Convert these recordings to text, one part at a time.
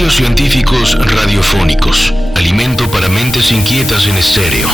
Misterios científicos radiofónicos. Alimento para mentes inquietas en estéreo.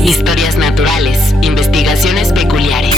Historias naturales. Investigaciones peculiares.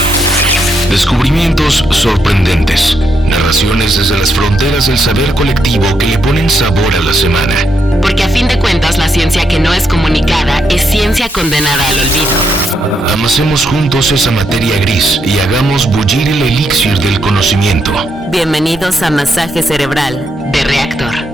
Descubrimientos sorprendentes. Narraciones desde las fronteras del saber colectivo que le ponen sabor a la semana. Porque a fin de cuentas la ciencia que no es comunicada es ciencia condenada al olvido. Amasemos juntos esa materia gris y hagamos bullir el elixir del conocimiento. Bienvenidos a Masaje Cerebral de Reactor.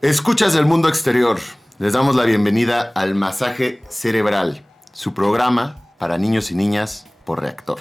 Escuchas del mundo exterior. Les damos la bienvenida al Masaje Cerebral, su programa para niños y niñas por Reactor.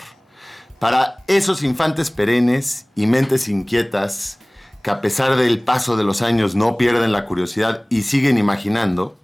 Para esos infantes perennes y mentes inquietas que a pesar del paso de los años no pierden la curiosidad y siguen imaginando,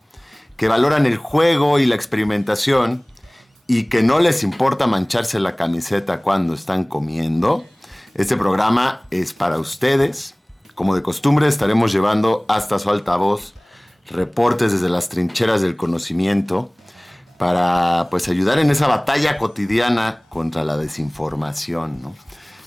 que valoran el juego y la experimentación y que no les importa mancharse la camiseta cuando están comiendo, este programa es para ustedes. Como de costumbre estaremos llevando hasta su altavoz reportes desde las trincheras del conocimiento para pues ayudar en esa batalla cotidiana contra la desinformación. ¿no?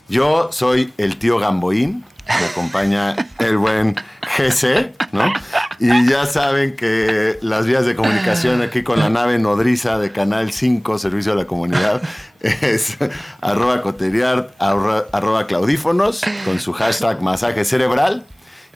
Yo soy el tío Gamboín, me acompaña el buen GC, ¿no? Y ya saben que las vías de comunicación aquí con la nave nodriza de Canal 5, Servicio a la Comunidad, es arroba coteriar, arroba, arroba claudífonos, con su hashtag masaje cerebral.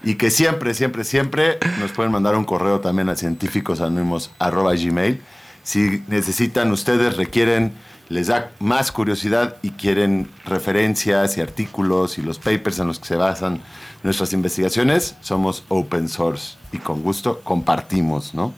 Y que siempre, siempre, siempre nos pueden mandar un correo también a científicosanónimos arroba gmail si necesitan ustedes, requieren, les da más curiosidad y quieren referencias y artículos y los papers en los que se basan nuestras investigaciones, somos open source y con gusto compartimos, ¿no?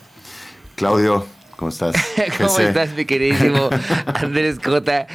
Claudio, ¿cómo estás? ¿Cómo estás, mi queridísimo Andrés Cota?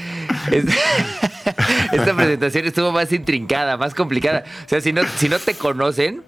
Esta presentación estuvo más intrincada, más complicada. O sea, si no, si no te conocen,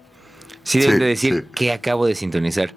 sí deben de decir, ¿qué acabo de sintonizar?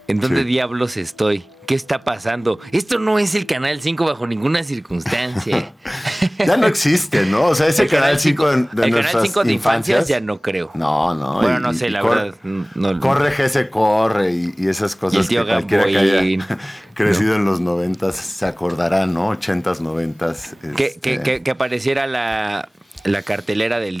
¿En dónde diablos estoy? ¿Qué está pasando? Esto no es el Canal 5 bajo ninguna circunstancia. ya no existe, ¿no? O sea, ese Canal 5 de, de El Canal 5 de infancias ya no creo. No, no. Bueno, no sé, la verdad. No, corre GS Corre y, esas cosas que cualquiera que haya crecido en los 90 se acordará, ¿no? 80s, 90s. Que, este... que, que apareciera la la cartelera del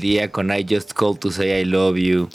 día con I just called to say I love you.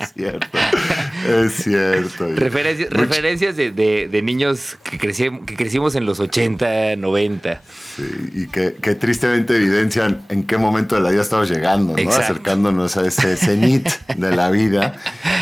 es cierto, es cierto. Referencias, referencias de, de, de, niños que, crecimos, que crecimos en los 80, 90. Sí, y que, que, tristemente evidencian en qué momento de la vida estamos llegando, ¿no? Acercándonos a ese cenit de la vida.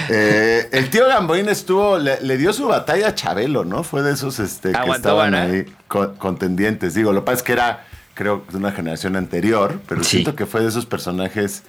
Eh, el tío Gamboín estuvo, le, le, dio su batalla a Chabelo, ¿no? Fue de esos este, que estaban ahí contendientes. Digo, lo que pasa es que era creo, de una generación anterior, pero sí. siento que fue de esos personajes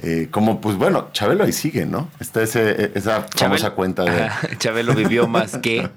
eh, como, pues bueno, Chabelo ahí sigue, ¿no? Está ese, esa Chabelo, famosa cuenta de... Chabelo vivió más que...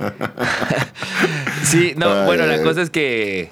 sí, no, Ay, bueno, la cosa es que...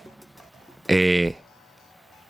Eh,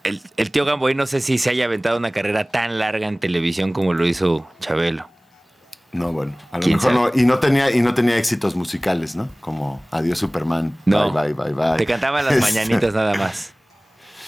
el, el, tío Gamboy no sé si se haya aventado una carrera tan larga en televisión como lo hizo Chabelo. No, bueno, a lo mejor no. Y no tenía, y no tenía éxitos musicales, ¿no? Como Adiós Superman. No. Bye, bye, bye, bye. Te cantaba las mañanitas nada más.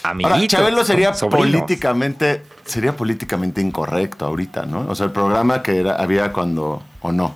Amiguito, Ahora, Chabelo sería sobrinos. políticamente sería políticamente incorrecto ahorita, ¿no? O sea, el programa que era, había cuando o no.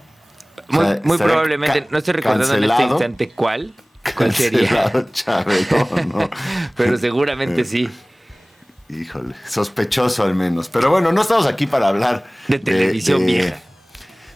O sea, muy, probablemente, no estoy recordando en este instante cuál, cuál sería. Chabelo, ¿no? Pero seguramente sí. Híjole, sospechoso al menos. Pero bueno, no estamos aquí para hablar de, de televisión de, vieja.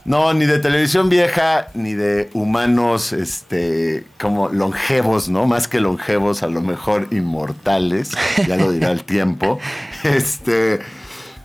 No, ni de televisión vieja, ni de humanos, este, como longevos, ¿no? Más que longevos, a lo mejor inmortales, ya lo dirá el tiempo. Este,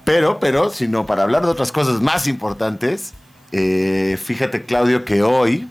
pero, pero, sino para hablar de otras cosas más importantes, eh, fíjate, Claudio, que hoy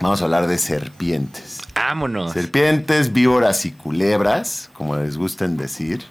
vamos a hablar de serpientes. Vámonos. Serpientes, víboras y culebras, como les gusten decir.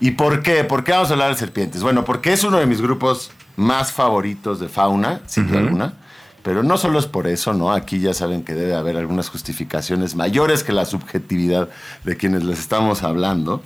¿Y por qué? ¿Por qué vamos a hablar de serpientes? Bueno, porque es uno de mis grupos más favoritos de fauna, sin duda uh -huh. alguna. Pero no solo es por eso, ¿no? Aquí ya saben que debe haber algunas justificaciones mayores que la subjetividad de quienes les estamos hablando.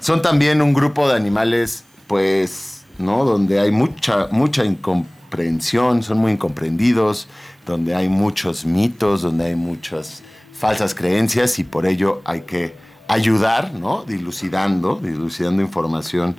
Son también un grupo de animales, pues, ¿no? Donde hay mucha, mucha incomprensión, son muy incomprendidos, donde hay muchos mitos, donde hay muchas falsas creencias y por ello hay que ayudar, ¿no? Dilucidando, dilucidando información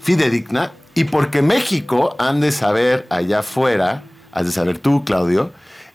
fidedigna y porque México, han de saber allá afuera, has de saber tú, Claudio,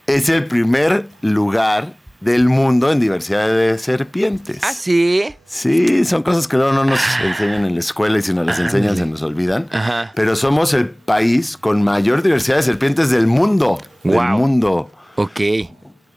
es el primer lugar del mundo en diversidad de serpientes. ¿Ah, sí? Sí, son cosas que luego no nos enseñan en la escuela y si no las enseñan se nos olvidan. Ajá. Pero somos el país con mayor diversidad de serpientes del mundo. Del Wow. mundo. Ok.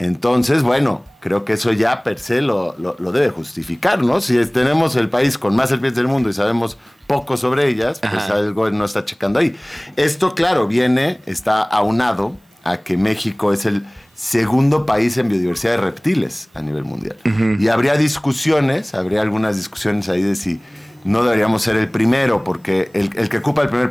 Entonces, bueno, creo que eso ya per se lo, lo- lo debe justificar, ¿no? Si es- tenemos el país con más serpientes del mundo y sabemos poco sobre ellas, pues Ajá. algo no está checando ahí. Esto, claro, viene, está aunado a que México es el segundo país en biodiversidad de reptiles a nivel mundial. Y habría discusiones, habría algunas discusiones ahí de si no deberíamos ser el primero, porque el, el que ocupa el primer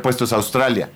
puesto es Australia.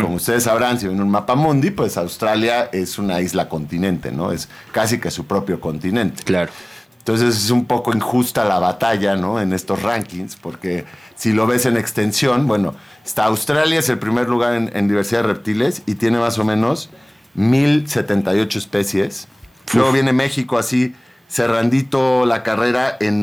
Como ustedes sabrán, si ven un mapa mundi, pues Australia es una isla continente, ¿no? Es casi que su propio continente. Claro. Entonces es un poco injusta la batalla, ¿no? En estos rankings, porque si lo ves en extensión, bueno, está Australia es el primer lugar en, en diversidad de reptiles y tiene más o menos 1078 especies. Luego viene México así, cerrandito la carrera en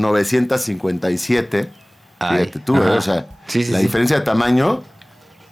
957. Ay, Fíjate tú, ¿eh? O sea, Sí, sí, la sí. diferencia de tamaño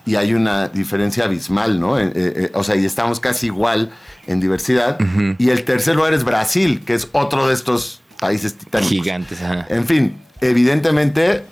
y hay una diferencia abismal, ¿no? Eh, eh, eh, o sea, y estamos casi igual en diversidad. Y el tercer lugar es Brasil, que es otro de estos países titánicos. Gigantes, ajá. En fin, evidentemente,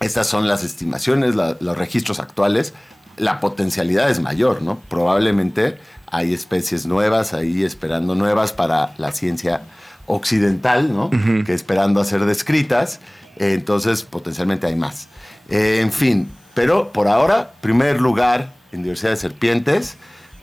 estas son las estimaciones, la- los registros actuales. La potencialidad es mayor, ¿no? Probablemente hay especies nuevas ahí esperando nuevas para la ciencia occidental, ¿no? Que esperando a ser descritas. Eh, entonces, potencialmente hay más. Eh, en fin, pero por ahora, primer lugar en diversidad de serpientes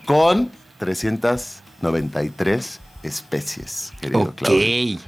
con 393 especies, querido. Claudio.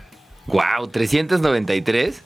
Wow, 393.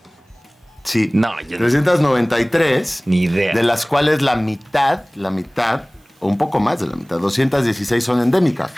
Sí. No, yo no- 393. Ni idea. De las cuales la mitad, la mitad, o un poco más de la mitad, 216 son endémicas.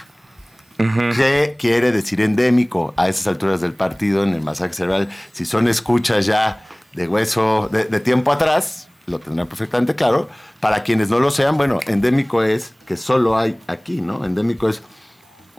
¿Qué quiere decir endémico a esas alturas del partido en el masaje cerebral? Si son escuchas ya de hueso de, de tiempo atrás, lo tendrán perfectamente claro. Para quienes no lo sean, bueno, endémico es que solo hay aquí, ¿no? Endémico es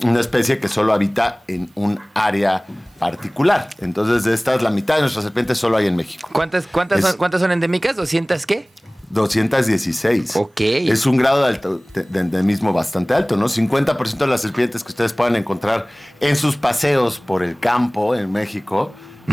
una especie que solo habita en un área particular. Entonces, de estas, la mitad de nuestras serpientes solo hay en México. ¿Cuántas, cuántas, Es- son, ¿Cuántas son endémicas? ¿200 qué? 216. Ok. Es un grado de, alto- de- de endemismo bastante alto, ¿no? 50% de las serpientes que ustedes puedan encontrar en sus paseos por el campo en México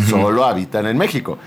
solo habitan en México.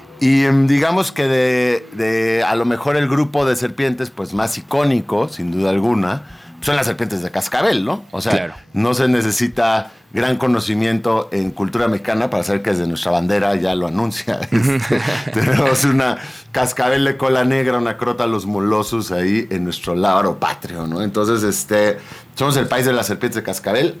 Y em, digamos que de, de a lo mejor el grupo de serpientes pues más icónico, sin duda alguna, son las serpientes de cascabel, ¿no? O sea, Claro. no se necesita gran conocimiento en cultura mexicana para saber que desde nuestra bandera ya lo anuncia. Este, tenemos una cascabel de cola negra, una crota los mulosos ahí en nuestro laro patrio, ¿no? Entonces, este, somos el país de las serpientes de cascabel.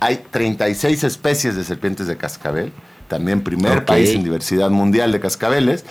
Hay 36 especies de serpientes de cascabel. También primer país en diversidad mundial de cascabeles.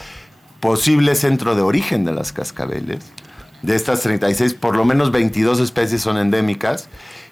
Posible centro de origen de las cascabeles. De estas 36, por lo menos 22 especies son endémicas.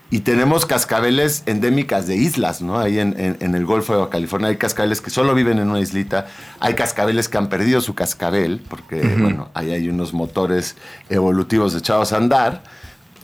Y tenemos cascabeles endémicas de islas, ¿no? Ahí en, en- en el Golfo de California hay cascabeles que solo viven en una islita. Hay cascabeles que han perdido su cascabel, porque, bueno, ahí hay unos motores evolutivos echados a andar.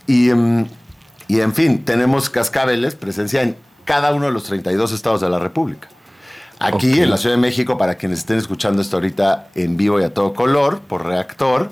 Y, em, y en fin, tenemos cascabeles, presencia en cada uno de los 32 estados de la República. Aquí en la Ciudad de México, para quienes estén escuchando esto ahorita en vivo y a todo color, por reactor,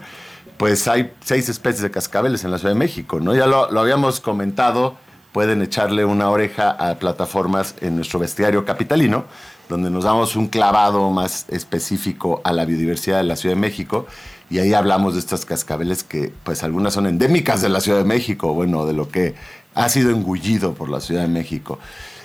pues hay seis especies de cascabeles en la Ciudad de México, ¿no? Ya lo, habíamos comentado, pueden echarle una oreja a plataformas en nuestro bestiario capitalino, donde nos damos un clavado más específico a la biodiversidad de la Ciudad de México. Y ahí hablamos de estas cascabeles que, pues, algunas son endémicas de la Ciudad de México, bueno, de lo que ha sido engullido por la Ciudad de México.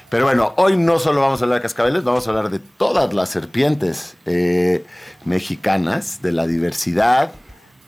Pero bueno, hoy no solo vamos a hablar de cascabeles, vamos a hablar de todas las serpientes eh, mexicanas, de la diversidad,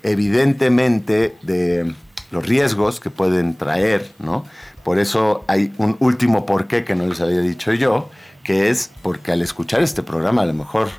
evidentemente de los riesgos que pueden traer, ¿no? Por eso hay un último porqué que no les había dicho yo, que es porque al escuchar este programa a lo mejor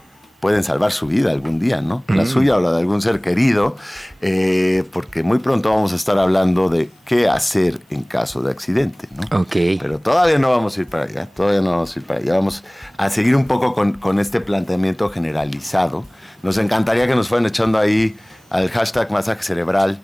pueden salvar su vida algún día, ¿no? La suya o la de algún ser querido, eh, porque muy pronto vamos a estar hablando de qué hacer en caso de accidente, ¿no? Ok. Pero todavía no vamos a ir para allá, todavía no vamos a ir para allá. Vamos a seguir un poco con, con este planteamiento generalizado. Nos encantaría que nos fueran echando ahí al hashtag masaje cerebral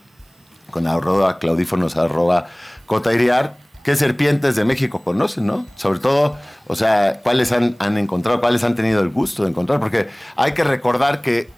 con arroba claudífonos arroba cotairiar. ¿Qué serpientes de México conocen, no? Sobre todo, o sea, cuáles han, han encontrado, cuáles han tenido el gusto de encontrar, porque hay que recordar que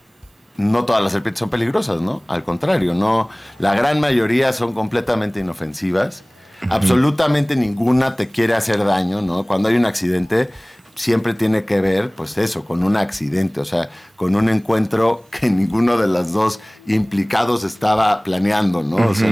no todas las serpientes son peligrosas, ¿no? Al contrario, no. La gran mayoría son completamente inofensivas. Absolutamente ninguna te quiere hacer daño, ¿no? Cuando hay un accidente, siempre tiene que ver, pues eso, con un accidente, o sea, con un encuentro que ninguno de los dos implicados estaba planeando, ¿no? O sea,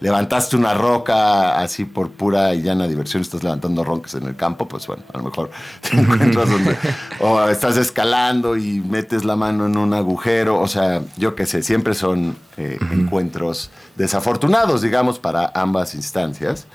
levantaste una roca así por pura y llana diversión, estás levantando roques en el campo, pues bueno, a lo mejor te encuentras donde, o estás escalando y metes la mano en un agujero, o sea, yo qué sé, siempre son eh, encuentros desafortunados, digamos, para ambas instancias.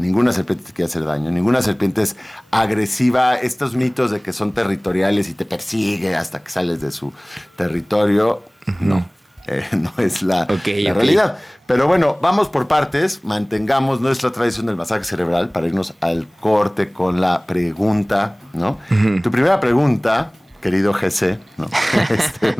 Ninguna serpiente te quiere hacer daño, ninguna serpiente es agresiva. Estos mitos de que son territoriales y te persigue hasta que sales de su territorio, no, eh, no es la, realidad. Pero bueno, vamos por partes, mantengamos nuestra tradición del masaje cerebral para irnos al corte con la pregunta, ¿no? Tu primera pregunta, querido GC, este,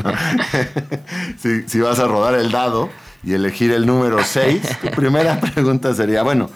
si, si vas a rodar el dado y elegir el número 6, tu primera pregunta sería, bueno,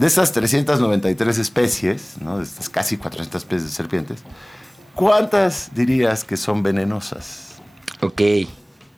de esas 393 especies, ¿no? de estas casi 400 especies de serpientes, ¿cuántas dirías que son venenosas? Ok.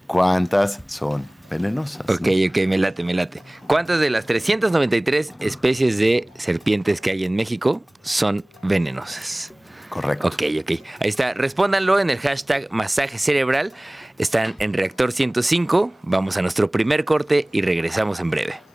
¿Cuántas son venenosas? Ok, ok, me late, me late. ¿Cuántas de las 393 especies de serpientes que hay en México son venenosas? Correcto. Ok, ok. Ahí está. Respóndanlo en el hashtag masaje cerebral. Están en Reactor 105. Vamos a nuestro primer corte y regresamos en breve.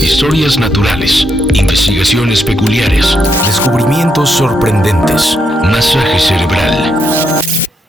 Historias naturales, investigaciones peculiares, descubrimientos sorprendentes, masaje cerebral.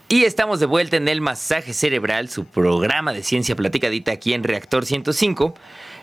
Y estamos de vuelta en el Masaje Cerebral, su programa de ciencia platicadita aquí en Reactor 105.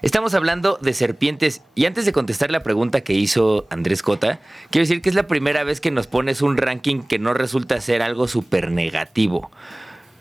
Estamos hablando de serpientes y antes de contestar la pregunta que hizo Andrés Cota, quiero decir que es la primera vez que nos pones un ranking que no resulta ser algo súper negativo.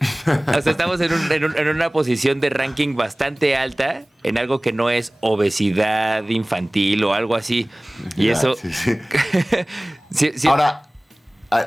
O sea, estamos en, una posición de ranking bastante alta en algo que no es obesidad infantil o algo así. Y eso. Sí, sí. Ahora, Ah,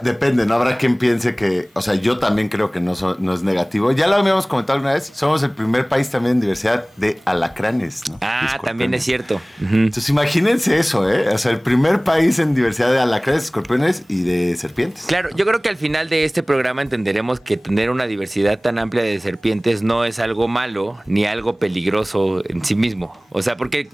depende, ¿no? Habrá quien piense que, o sea, yo también creo que no, no es negativo. Ya lo habíamos comentado una vez, somos el primer país también en diversidad de alacranes, ¿no? Ah, también es cierto. Entonces imagínense eso, ¿eh? O sea, el primer país en diversidad de alacranes, escorpiones y de serpientes. Claro, yo creo que al final de este programa entenderemos que tener una diversidad tan amplia de serpientes no es algo malo ni algo peligroso en sí mismo. O sea, porque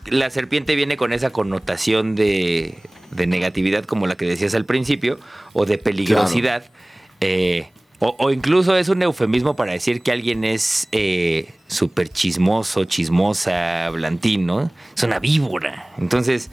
la serpiente viene con esa connotación de de negatividad como la que decías al principio, o de peligrosidad, eh, o, incluso es un eufemismo para decir que alguien es eh, súper chismoso, chismosa, blantín, ¿no? Es una víbora. Entonces,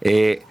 eh,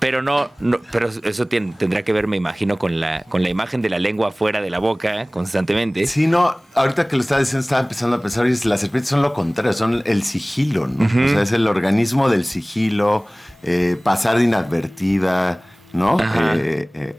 pero no, pero eso tendrá que ver, me imagino, con la, con la imagen de la lengua fuera de la boca constantemente. Sí, no, ahorita que lo estaba diciendo, estaba empezando a pensar, y las serpientes son lo contrario, son el sigilo, ¿no? O sea, es el organismo del sigilo, eh, pasar inadvertida, ¿no? Eh, eh,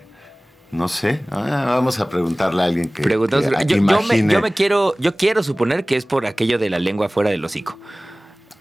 no sé, ah, vamos a preguntarle a alguien que, yo, me, quiero, yo quiero suponer que es por aquello de la lengua fuera del hocico.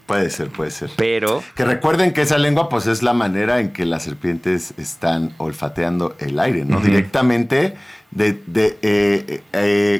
Puede ser, puede ser. Pero. Que recuerden que esa lengua, pues, es la manera en que las serpientes están olfateando el aire, ¿no? Directamente, de,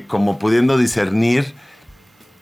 como pudiendo discernir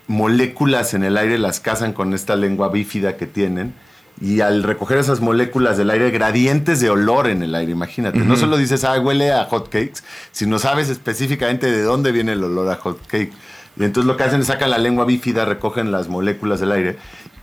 moléculas en el aire, las cazan con esta lengua bífida que tienen y al recoger esas moléculas del aire, gradientes de olor en el aire, imagínate. No solo dices, ah, huele a hot cakes, sino sabes específicamente de dónde viene el olor a hot cake. Y entonces lo que hacen es sacan la lengua bífida, recogen las moléculas del aire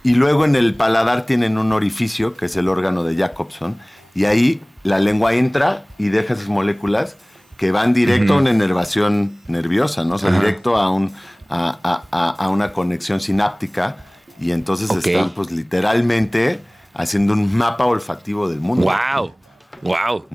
y luego en el paladar tienen un orificio, que es el órgano de Jacobson, y ahí la lengua entra y deja esas moléculas que van directo a una enervación nerviosa, ¿no? O sea, directo a, un, a una conexión sináptica y entonces están, pues, literalmente haciendo un mapa olfativo del mundo. ¡Wow! ¡Wow!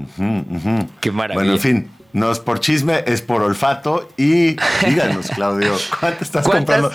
¡Qué maravilla! Bueno, en fin, no es por chisme, es por olfato. Y díganos, Claudio, ¿cuánto estás comprando?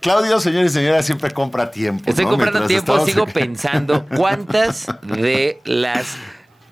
Claudio, señores y señoras, siempre compra tiempo. Estoy comprando tiempo, sigo pensando cuántas de las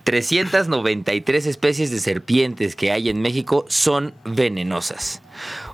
393 especies de serpientes que hay en México son venenosas.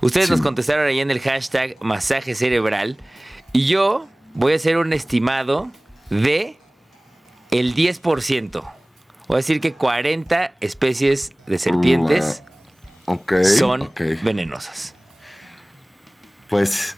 Ustedes nos contestaron ahí en el hashtag masaje cerebral. Y yo voy a hacer un estimado de el 10%. Voy a decir que 40 especies de serpientes son venenosas. Pues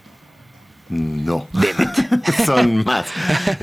no. son más.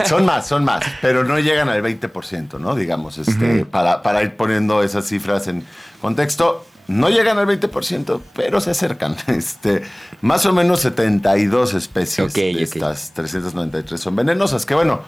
Son más, son más. Pero no llegan al 20%, ¿no? Digamos, este, para, para ir poniendo esas cifras en contexto. No llegan al 20%, pero se acercan. Este, más o menos 72 especies de estas 393 son venenosas. Que bueno,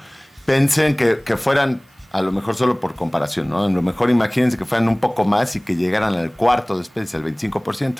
pensen que, fueran a lo mejor solo por comparación, ¿no? A lo mejor imagínense que fueran un poco más y que llegaran al cuarto de especies, al 25%.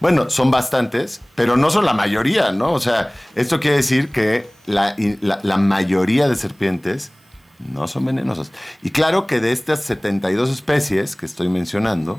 Bueno, son bastantes, pero no son la mayoría, ¿no? O sea, esto quiere decir que la, la, mayoría de serpientes no son venenosas. Y claro que de estas 72 especies que estoy mencionando,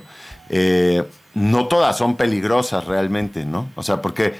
eh, no todas son peligrosas realmente, ¿no? O sea, porque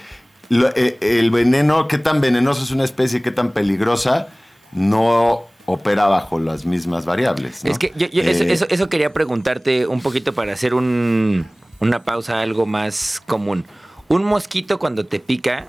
eh, el veneno, qué tan venenoso es una especie, qué tan peligrosa, no opera bajo las mismas variables. Es que yo, eh, eso, quería preguntarte un poquito para hacer un, una pausa, algo más común. Un mosquito cuando te pica,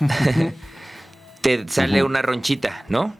te sale una ronchita, ¿no?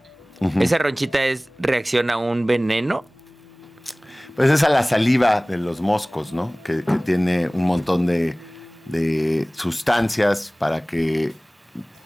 ¿Esa ronchita es reacción a un veneno? Pues es a la saliva de los moscos, ¿no? Que, tiene un montón de, sustancias para que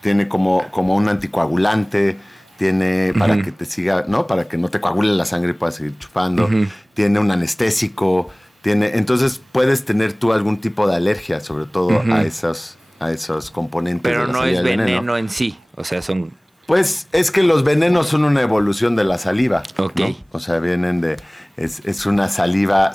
tiene como, como un anticoagulante, tiene para que te siga, ¿no? Para que no te coagule la sangre y puedas seguir chupando, tiene un anestésico, tiene, entonces puedes tener tú algún tipo de alergia, sobre todo a esos, a esos componentes. Pero no es veneno, en sí, o sea, son... Pues es que los venenos son una evolución de la saliva. Ok. O sea, vienen de... Es, una saliva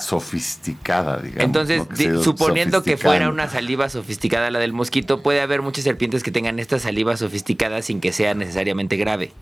sofisticada, digamos. Entonces, suponiendo que fuera una saliva sofisticada la del mosquito, puede haber muchas serpientes que tengan esta saliva sofisticada sin que sea necesariamente grave.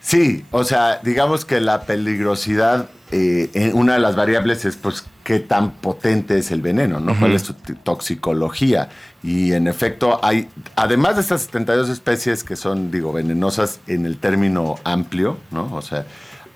Sí, o sea, digamos que la peligrosidad, eh, una de las variables es pues qué tan potente es el veneno, ¿no? ¿Cuál es su toxicología? Y en efecto hay, además de estas 72 especies que son, digo, venenosas en el término amplio, ¿no? O sea,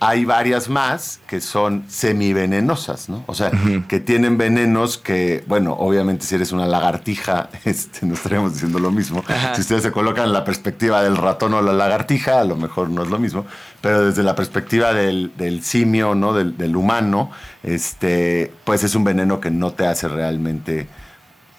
hay varias más que son semivenenosas, ¿no? O sea, que tienen venenos que, bueno, obviamente si eres una lagartija, este, no estaríamos diciendo lo mismo. Si ustedes se colocan en la perspectiva del ratón o la lagartija, a lo mejor no es lo mismo, pero desde la perspectiva del, simio, ¿no? Del, humano, este, pues es un veneno que no te hace realmente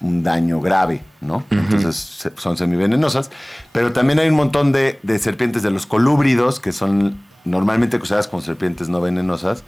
un daño grave, ¿no? Entonces son semivenenosas. Pero también hay un montón de, de serpientes de los colúbridos, que son normalmente usadas con serpientes no venenosas.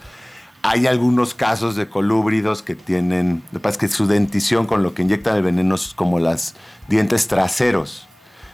Hay algunos casos de colúbridos que tienen, lo que pasa es que su dentición con lo que inyectan el veneno es como las dientes traseros.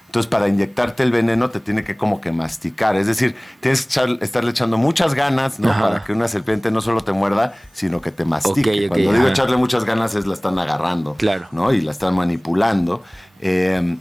Entonces, para inyectarte el veneno te tiene que como que masticar. Es decir, tienes que estarle echando muchas ganas, ¿no? Para que una serpiente no solo te muerda, sino que te mastique. Cuando digo echarle muchas ganas es la están agarrando. Claro. ¿no? Y la están manipulando. Eh,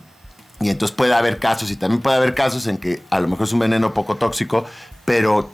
y entonces puede haber casos, y también puede haber casos en que a lo mejor es un veneno poco tóxico, pero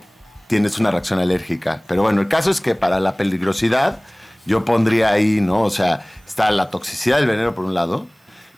tienes una reacción alérgica. Pero bueno, el caso es que para la peligrosidad, yo pondría ahí, ¿no? O sea, está la toxicidad del veneno por un lado,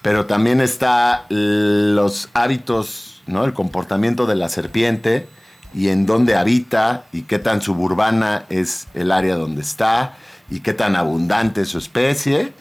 pero también está los hábitos, ¿no? El comportamiento de la serpiente y en dónde habita y qué tan suburbana es el área donde está y qué tan abundante es su especie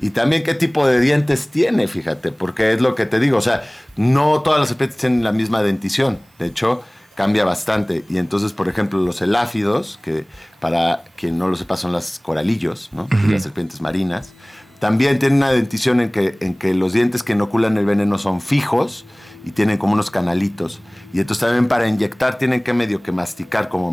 y también qué tipo de dientes tiene, fíjate, porque es lo que te digo, o sea, no todas las serpientes tienen la misma dentición, de hecho cambia bastante y entonces, por ejemplo, los eláfidos, que para quien no lo sepa son las coralillos, ¿no? las serpientes marinas, también tienen una dentición en que, en que los dientes que inoculan el veneno son fijos y tienen como unos canalitos. Y entonces también para inyectar tienen que medio que masticar, como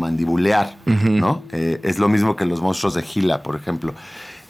mandibulear, ¿no? Eh, es lo mismo que los monstruos de Gila, por ejemplo.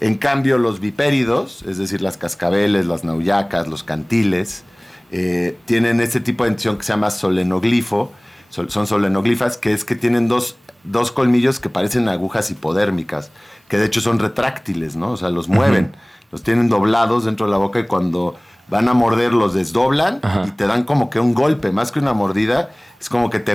En cambio, los bipéridos, es decir, las cascabeles, las nauyacas, los cantiles, eh, tienen este tipo de dentición que se llama solenoglifo, son solenoglifas, que es que tienen dos, dos, colmillos que parecen agujas hipodérmicas, que de hecho son retráctiles, ¿no? O sea, los mueven, los tienen doblados dentro de la boca y cuando van a morder los desdoblan y te dan como que un golpe, más que una mordida, es como que te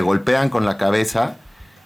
golpean con la cabeza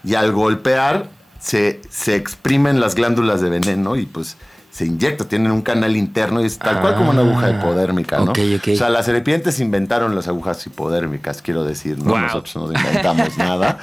y al golpear se, se exprimen las glándulas de veneno y pues se inyecta, tienen un canal interno y es tal cual como una aguja hipodérmica, ¿no? O sea, las serpientes inventaron las agujas hipodérmicas, quiero decir, ¿no? Nosotros no inventamos nada.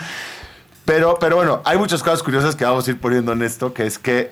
Pero, pero bueno, hay muchas cosas curiosas que vamos a ir poniendo en esto, que es que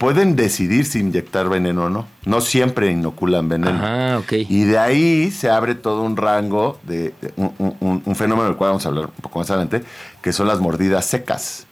pueden decidir si inyectar veneno o no. No siempre inoculan veneno. Ah, ok. Y de ahí se abre todo un rango de, un, fenómeno del cual vamos a hablar un poco más adelante, que son las mordidas secas.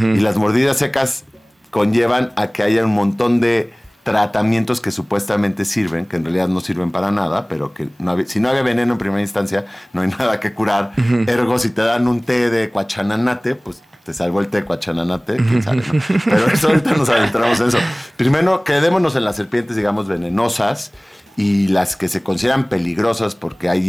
Y las mordidas secas conllevan a que haya un montón de tratamientos que supuestamente sirven, que en realidad no sirven para nada, pero que si no había veneno en primera instancia, no hay nada que curar. Ergo, si te dan un té de cuachananate, pues te salvo el té de cuachananate, quién sabe, Pero eso ahorita nos adentramos en eso. Primero, quedémonos en las serpientes, digamos, venenosas y las que se consideran peligrosas porque hay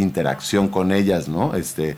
interacción con ellas, ¿no? Este,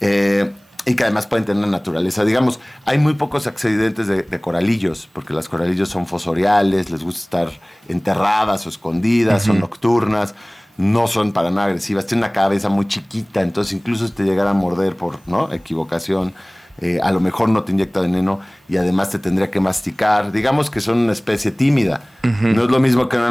eh, y que además pueden tener naturaleza. Digamos, hay muy pocos accidentes de, coralillos, porque las coralillos son fosoriales, les gusta estar enterradas o escondidas, son nocturnas, no son para nada agresivas, tienen una cabeza muy chiquita, entonces incluso si te llegara a morder por ¿no? equivocación, eh, a lo mejor no te inyecta veneno y además te tendría que masticar. Digamos que son una especie tímida. No es lo mismo que una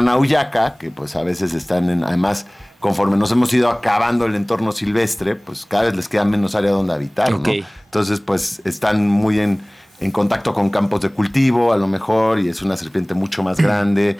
nauyaca, que pues a veces están en, además conforme nos hemos ido acabando el entorno silvestre, pues cada vez les queda menos área donde habitar. Entonces, pues están muy en, en, contacto con campos de cultivo, a lo mejor, y es una serpiente mucho más grande,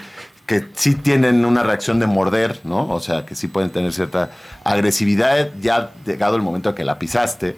que sí tienen una reacción de morder, ¿no? O sea, que sí pueden tener cierta agresividad ya llegado el momento de que la pisaste.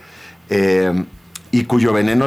Eh, y cuyo veneno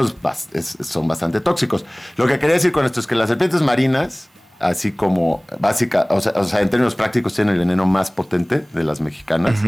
son bastante tóxicos. Lo que quería decir con esto es que las serpientes marinas así como básica, o sea, en términos prácticos tiene el veneno más potente de las mexicanas.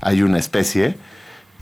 Hay una especie,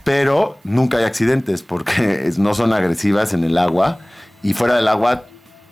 pero nunca hay accidentes porque no son agresivas en el agua y fuera del agua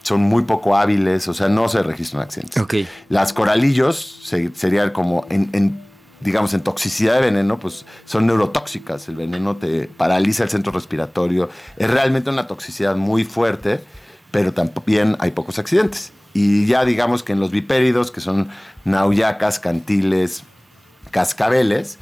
son muy poco hábiles, o sea, no se registran accidentes. Okay. Las coralillos serían como en, digamos, en toxicidad de veneno, pues son neurotóxicas. El veneno te paraliza el centro respiratorio. Es realmente una toxicidad muy fuerte, pero también hay pocos accidentes. Y ya digamos que en los bipéridos, que son nauyacas, cantiles, cascabeles,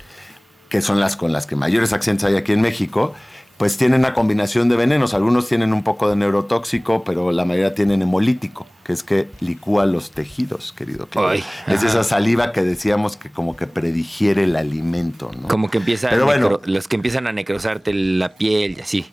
que son las con las que mayores accidentes hay aquí en México, pues tienen una combinación de venenos. Algunos tienen un poco de neurotóxico, pero la mayoría tienen hemolítico, que es que licúa los tejidos, querido Claudio. es esa saliva que decíamos que como que predigiere el alimento, ¿no? Como que empieza pero bueno, los que empiezan a necrosarte la piel y así.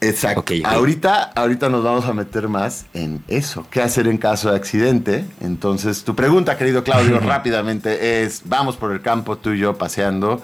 Exacto. Ahorita, ahorita nos vamos a meter más en eso. ¿Qué hacer en caso de accidente? Entonces, tu pregunta, querido Claudio, rápidamente es, vamos por el campo tú y yo paseando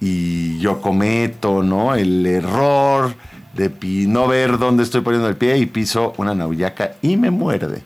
y yo cometo, ¿no? El error de no ver dónde estoy poniendo el pie y piso una nauyaca y me muerde.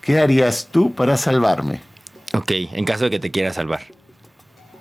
¿Qué harías tú para salvarme? Ok, en caso de que te quiera salvar.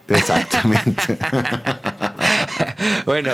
Exactamente. bueno,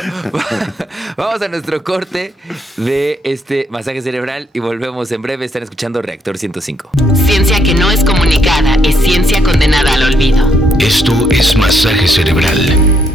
vamos a nuestro corte de este masaje cerebral y volvemos en breve. Están escuchando Reactor 105. Ciencia que no es comunicada es ciencia condenada al olvido. Esto es masaje cerebral.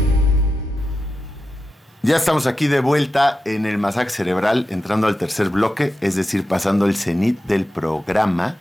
Ya estamos aquí de vuelta en el masaje cerebral, entrando al tercer bloque, es decir, pasando el cenit del programa.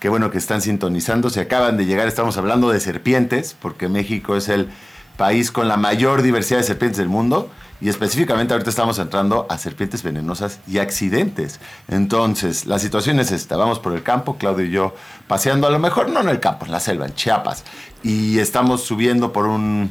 Qué bueno que están sintonizando. Se acaban de llegar, estamos hablando de serpientes, porque México es el país con la mayor diversidad de serpientes del mundo. Y específicamente ahorita estamos entrando a serpientes venenosas y accidentes. Entonces, la situación es esta. Vamos por el campo, Claudio y yo paseando, a lo mejor no en el campo, en la selva, en Chiapas. Y estamos subiendo por, un,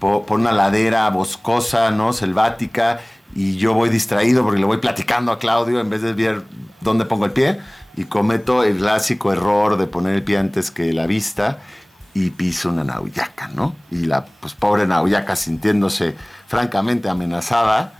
por, una ladera boscosa, ¿no? Selvática. Y yo voy distraído porque le voy platicando a Claudio en vez de ver dónde pongo el pie y cometo el clásico error de poner el pie antes que la vista y piso una nauyaca, ¿no? Y la pues, pobre nauyaca sintiéndose francamente amenazada,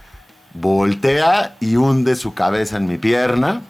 voltea y hunde su cabeza en mi pierna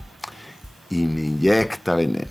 y me inyecta veneno.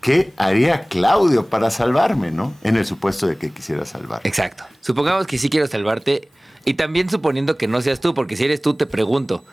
¿Qué haría Claudio para salvarme, no? En el supuesto de que quisiera salvar. Exacto. Supongamos que sí quiero salvarte y también suponiendo que no seas tú, porque si eres tú te pregunto,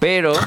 pero,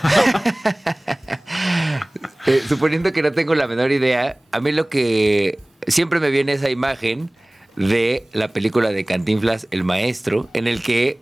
eh, suponiendo que no tengo la menor idea, a mí lo que siempre me viene esa imagen de la película de Cantinflas, El Maestro, en el que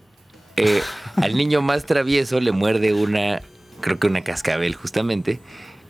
eh, al niño más travieso le muerde una, creo que una cascabel justamente,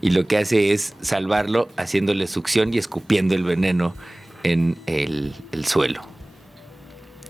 y lo que hace es salvarlo haciéndole succión y escupiendo el veneno en el suelo.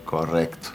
Correcto.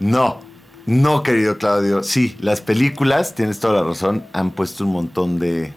No, no, querido Claudio. Sí, las películas, tienes toda la razón, han puesto un montón de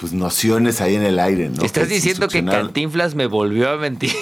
pues, nociones ahí en el aire, ¿no? Estás diciendo que Cantinflas me volvió a mentir.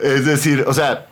es decir, o sea,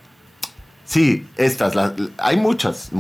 sí, estas, hay muchas.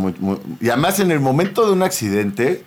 y además en el momento de un accidente,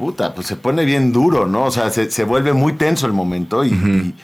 puta, pues se pone bien duro, ¿no? O sea, se, vuelve muy tenso el momento y,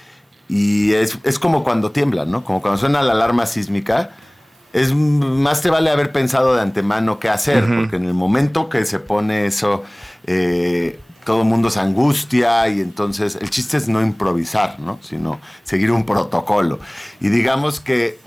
y, es, es, como cuando tiembla, ¿no? Como cuando suena la alarma sísmica es más te vale haber pensado de antemano qué hacer, porque en el momento que se pone eso, eh, todo el mundo se angustia y entonces el chiste es no improvisar, ¿no? sino seguir un protocolo. Y digamos que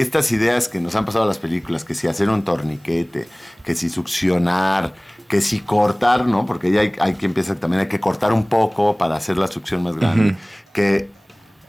estas ideas que nos han pasado las películas, que si hacer un torniquete, que si succionar, que si cortar, ¿no? Porque ya hay, hay que empieza también hay que cortar un poco para hacer la succión más grande, que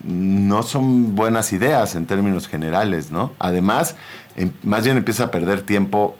no son buenas ideas en términos generales, ¿no? Además, em, más bien empieza a perder tiempo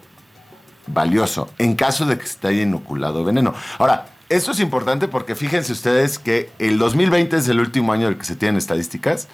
valioso en caso de que se te haya inoculado veneno. Ahora, esto es importante porque fíjense ustedes que el 2020 es el último año del que se tienen estadísticas.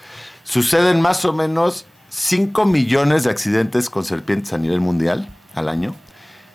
Suceden más o menos 5 millones de accidentes con serpientes a nivel mundial al año,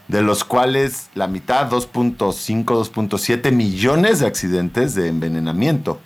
de los cuales la mitad, 2.5, 2.7 millones de accidentes de envenenamiento.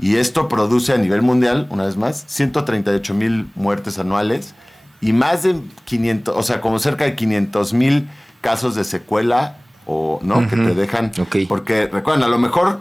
Y esto produce a nivel mundial, una vez más, 138 mil muertes anuales y más de 500, o sea, como cerca de 500 mil casos de secuela o no que te dejan porque recuerden a lo mejor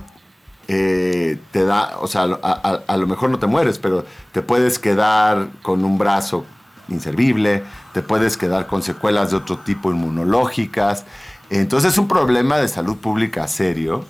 eh, te da o sea a, lo mejor no te mueres pero te puedes quedar con un brazo inservible te puedes quedar con secuelas de otro tipo inmunológicas entonces es un problema de salud pública serio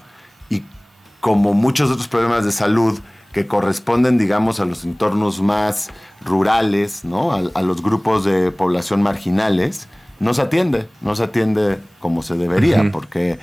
y como muchos otros problemas de salud que corresponden, digamos, a los entornos más rurales, ¿no? a, los grupos de población marginales, no se atiende, no se atiende como se debería, porque,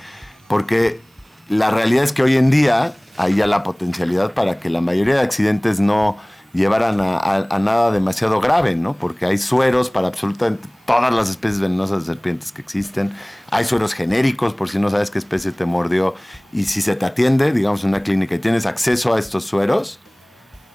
porque la realidad es que hoy en día hay ya la potencialidad para que la mayoría de accidentes no llevaran a, nada demasiado grave, ¿no? Porque hay sueros para absolutamente todas las especies venenosas de serpientes que existen. Hay sueros genéricos por si no sabes qué especie te mordió. Y si se te atiende, digamos, en una clínica y tienes acceso a estos sueros,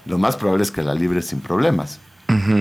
lo más probable es que la libres sin problemas.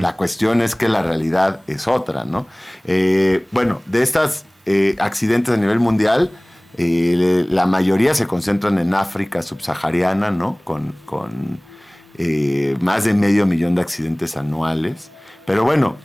La cuestión es que la realidad es otra, ¿no? Eh, bueno, de estos eh, accidentes a nivel mundial, eh, la mayoría se concentran en África subsahariana, ¿no? Con, más de medio millón de accidentes anuales. Pero bueno,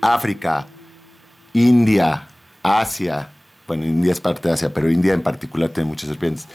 África, India, Asia, bueno, India es parte de Asia, pero India en particular tiene muchas serpientes.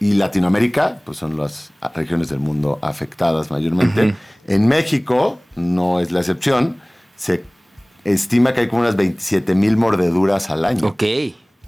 y Latinoamérica, pues son las regiones del mundo afectadas mayormente. En México, no es la excepción, se estima que hay como unas 27 mil mordeduras al año. Ok.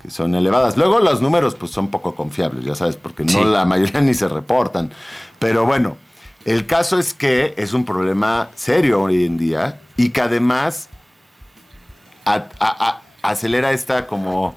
Que son elevadas. Luego los números pues son poco confiables, ya sabes, porque no la mayoría ni se reportan. Pero bueno, el caso es que es un problema serio hoy en día y que además acelera esta como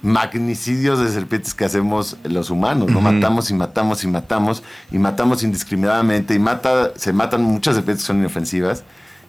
magnicidios de serpientes que hacemos los humanos, ¿no? Matamos y matamos y matamos y matamos indiscriminadamente y mata, se matan muchas serpientes que son inofensivas,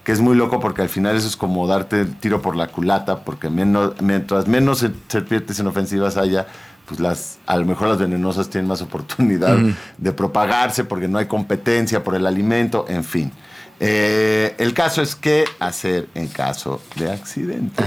que es muy loco porque al final eso es como darte el tiro por la culata, porque menos, mientras menos serpientes inofensivas haya, pues las, a lo mejor las venenosas tienen más oportunidad de propagarse porque no hay competencia por el alimento, en fin. Eh, el caso es qué hacer en caso de accidente.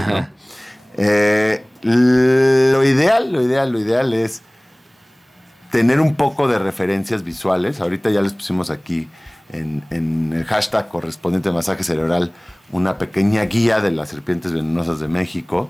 Eh, lo ideal, lo ideal, lo ideal es tener un poco de referencias visuales. Ahorita ya les pusimos aquí en, el hashtag correspondiente masaje cerebral una pequeña guía de las serpientes venenosas de México,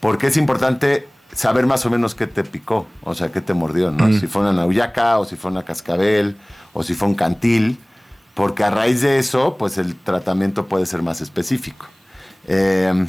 porque es importante saber más o menos qué te picó, o sea, qué te mordió, ¿no? Si fue una nauyaca, o si fue una cascabel, o si fue un cantil, porque a raíz de eso, pues el tratamiento puede ser más específico. Eh,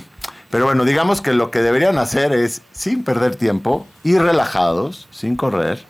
pero bueno, digamos que lo que deberían hacer es, sin perder tiempo, ir relajados, sin correr,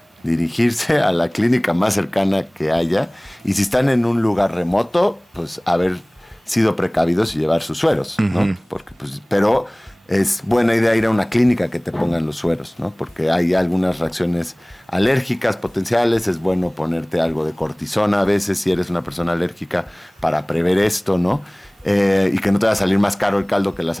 dirigirse a la clínica más cercana que haya y si están en un lugar remoto, pues haber sido precavidos y llevar sus sueros, ¿no? Porque, pues, pero es buena idea ir a una clínica que te pongan los sueros, ¿no? Porque hay algunas reacciones alérgicas potenciales, es bueno ponerte algo de cortisona a veces si eres una persona alérgica para prever esto, ¿no? Eh, y que no te va a salir más caro el caldo que las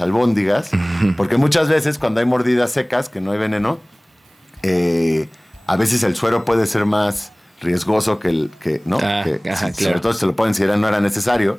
albóndigas. Porque muchas veces cuando hay mordidas secas, que no hay veneno, eh, a veces el suero puede ser más riesgoso que el que, ¿no? Ah, sobre todo si se lo pueden si no era necesario.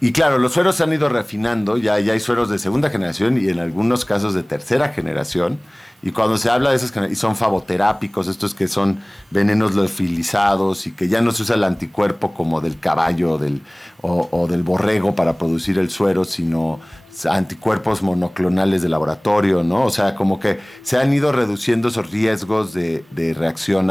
Y claro, los sueros se han ido refinando, ya, ya hay sueros de segunda generación y en algunos casos de tercera generación. Y cuando se habla de esos y son favoterápicos, estos que son venenos leofilizados y que ya no se usa el anticuerpo como del caballo del, o, del borrego para producir el suero, sino anticuerpos monoclonales de laboratorio, ¿no? O sea, como que se han ido reduciendo esos riesgos de, reacción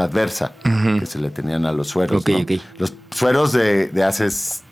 adversa que se le tenían a los sueros. Los sueros de, de hace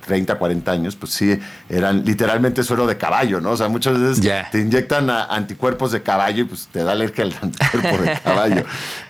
30, 40 años, pues sí, eran literalmente suero de caballo, ¿no? O sea, muchas veces te inyectan anticuerpos de caballo y pues te da alergia al anticuerpo de caballo.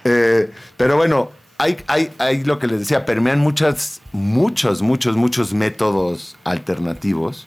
Eh, pero bueno, hay, hay, hay, lo que les decía, permean muchas, muchos, muchos, muchos métodos alternativos.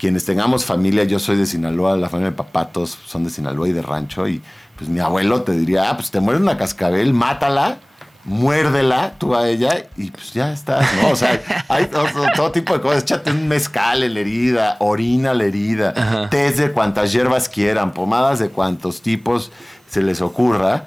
Quienes tengamos familia, yo soy de Sinaloa, la familia de papatos son de Sinaloa y de rancho, y pues mi abuelo te diría, ah, pues te muere una cascabel, mátala muérdela tú a ella y pues ya estás, ¿no? O sea, hay todo, tipo de cosas. Échate un mezcal en la herida, orina la herida, test de cuantas hierbas quieran, pomadas de cuantos tipos se les ocurra,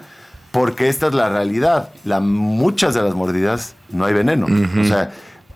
porque esta es la realidad. La, muchas de las mordidas no hay veneno. O sea,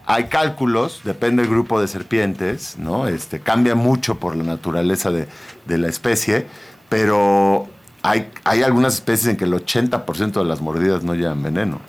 hay cálculos, depende del grupo de serpientes, ¿no? Este, cambia mucho por la naturaleza de, de la especie, pero hay, hay algunas especies en que el 80% de las mordidas no llevan veneno.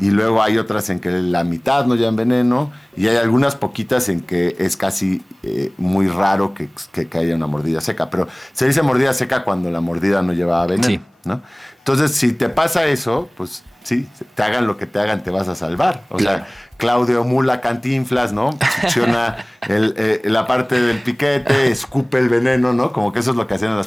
Y luego hay otras en que la mitad no llevan veneno. Y hay algunas poquitas en que es casi eh, muy raro que, que, haya una mordida seca. Pero se dice mordida seca cuando la mordida no lleva veneno. ¿no? Entonces, si te pasa eso, pues sí, te hagan lo que te hagan, te vas a salvar. O sea, Claudio Mula Cantinflas, ¿no? Succiona eh, la parte del piquete, escupe el veneno, ¿no? Como que eso es lo que hacían en las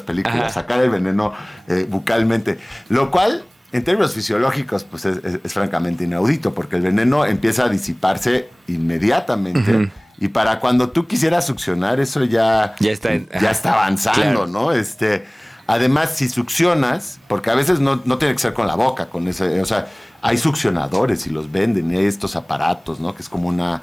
películas, sacar el veneno eh, bucalmente. Lo cual, en términos fisiológicos, pues es, francamente inaudito, porque el veneno empieza a disiparse inmediatamente. Y para cuando tú quisieras succionar, eso ya, ya, está, ya está avanzando, ¿no? Este, además, si succionas, porque a veces no, no tiene que ser con la boca, con ese, o sea, hay succionadores y los venden, estos aparatos, ¿no? Que es como una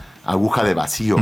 aguja de vacío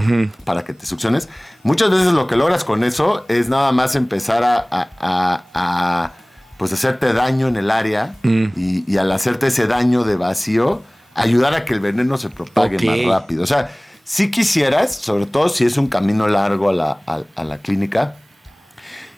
para que te succiones. Muchas veces lo que logras con eso es nada más empezar a, pues hacerte daño en el área mm. y, al hacerte ese daño de vacío, ayudar a que el veneno se propague más rápido. O sea, si quisieras, sobre todo si es un camino largo a la, a la clínica,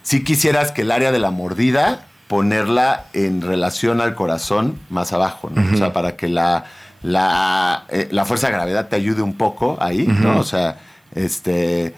si quisieras que el área de la mordida ponerla en relación al corazón más abajo, ¿no? O sea, para que la, la, eh, la, fuerza de gravedad te ayude un poco ahí, ¿no? O sea, este,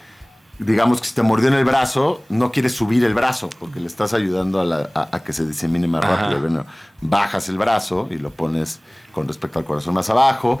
digamos que si te mordió en el brazo, no quieres subir el brazo porque le estás ayudando a, que se disemine más rápido. Bueno, bajas el brazo y lo pones con respecto al corazón más abajo.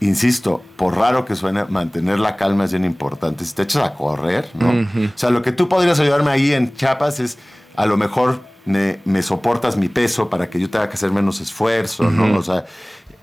Insisto, por raro que suene, mantener la calma es bien importante. Si te echas a correr, ¿no? O sea, lo que tú podrías ayudarme ahí en Chiapas es a lo mejor me, soportas mi peso para que yo tenga que hacer menos esfuerzo, ¿no? O sea,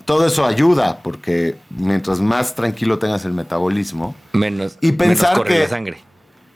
todo eso ayuda porque mientras más tranquilo tengas el metabolismo menos y pensar que la sangre.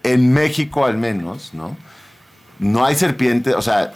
en México al menos, ¿no? No hay serpiente, o sea,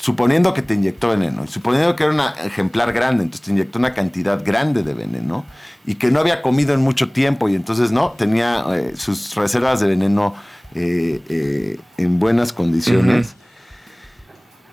suponiendo que te inyectó veneno, suponiendo que era un ejemplar grande, entonces te inyectó una cantidad grande de veneno y que no había comido en mucho tiempo y entonces no tenía eh, sus reservas de veneno eh, eh, en buenas condiciones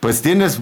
pues tienes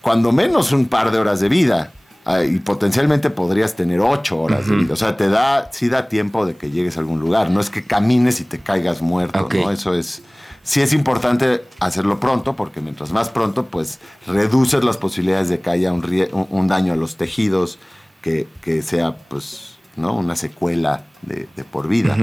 cuando menos un par de horas de vida ah, y potencialmente podrías tener ocho horas de vida. O sea, te da, sí da tiempo de que llegues a algún lugar. No es que camines y te caigas muerto, ¿no? Eso es. Sí es importante hacerlo pronto, porque mientras más pronto, pues reduces las posibilidades de que haya un, daño a los tejidos, que, sea, pues, ¿no? Una secuela de, por vida.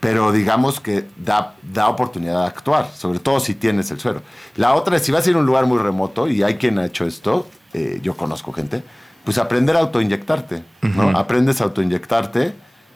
pero digamos que da, da oportunidad de actuar, sobre todo si tienes el suero. La otra es, si vas a ir a un lugar muy remoto, y hay quien ha hecho esto, eh, yo conozco gente, pues aprender a autoinyectarte, ¿no? Aprendes a autoinyectarte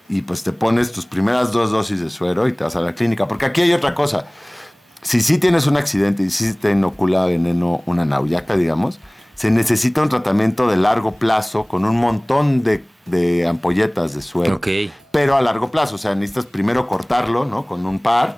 y pues te pones tus primeras dos dosis de suero y te vas a la clínica. Porque aquí hay otra cosa. Si sí tienes un accidente y si te inocula veneno, una nauyaca, digamos, se necesita un tratamiento de largo plazo con un montón de de ampolletas de suero. Pero a largo plazo, o sea, necesitas primero cortarlo, ¿no? Con un par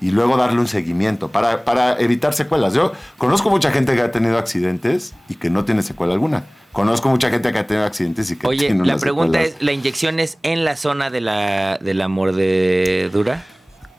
y luego darle un seguimiento para, para evitar secuelas. Yo conozco mucha gente que ha tenido accidentes y que no tiene secuela alguna. Conozco mucha gente que ha tenido accidentes y que Oye, tiene la pregunta es, ¿la inyección es en la zona de la, de la mordedura?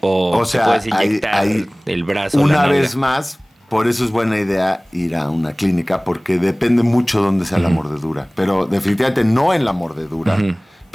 ¿O, o sea, puedes inyectar el brazo? Una vez más, por eso es buena idea ir a una clínica, porque depende mucho dónde sea la mordedura. Pero definitivamente no en la mordedura.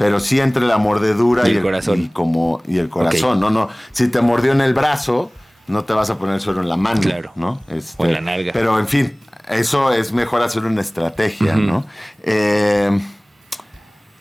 Pero sí entre la mordedura y, el, corazón. Y como, y el corazón. No, no. Si te mordió en el brazo, no te vas a poner suero en la mano. Claro. ¿no? Este, o en la nalga. Pero en fin, eso es mejor hacer una estrategia, ¿no? Eh,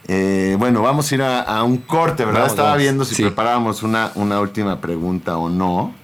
eh, bueno, vamos a ir a, un corte, ¿verdad? Estaba viendo si preparábamos una, una última pregunta o no.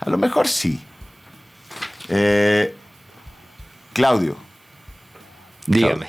A lo mejor sí. Eh, Claudio. Dígame.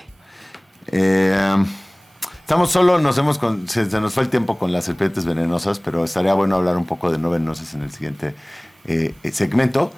Eh, estamos solo, nos hemos se, nos fue el tiempo con las serpientes venenosas, pero estaría bueno hablar un poco de no venenosas en el siguiente eh, segmento.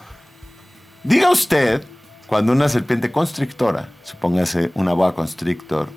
Diga usted, cuando una serpiente constrictora, supóngase una boa constrictor,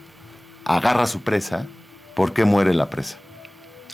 agarra a su presa, ¿por qué muere la presa?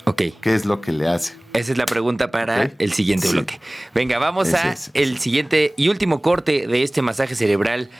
Ok. ¿Qué es lo que le hace? Esa es la pregunta para el siguiente bloque. Venga, vamos a el siguiente y último corte de este masaje cerebral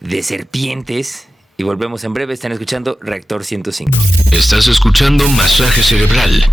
de serpientes. Y volvemos en breve. Están escuchando Reactor 105. Estás escuchando Masaje Cerebral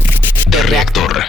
de Reactor.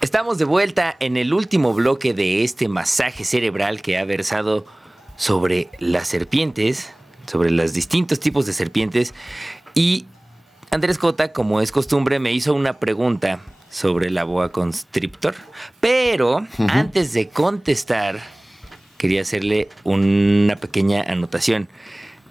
Estamos de vuelta en el último bloque de este masaje cerebral que ha versado sobre las serpientes, sobre los distintos tipos de serpientes. Y Andrés Cota, como es costumbre, me hizo una pregunta sobre la boa constrictor. Pero antes de contestar, quería hacerle una pequeña anotación.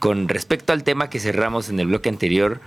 Con respecto al tema que cerramos en el bloque anterior,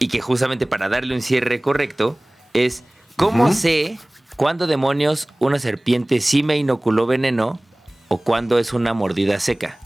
y que justamente para darle un cierre correcto, es cómo sé cuándo demonios una serpiente sí me inoculó veneno o cuándo es una mordida seca.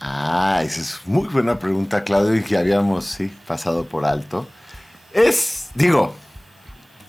Ah, esa es muy buena pregunta, Claudio, y que habíamos, sí, pasado por alto. Es, digo,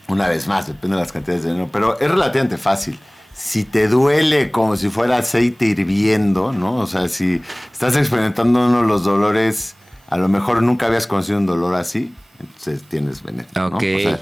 una vez más, depende de las cantidades de veneno, pero es relativamente fácil. Si te duele como si fuera aceite hirviendo, ¿no? O sea, si estás experimentando uno de los dolores, a lo mejor nunca habías conocido un dolor así, entonces tienes veneno. ¿no? Ok. O sea,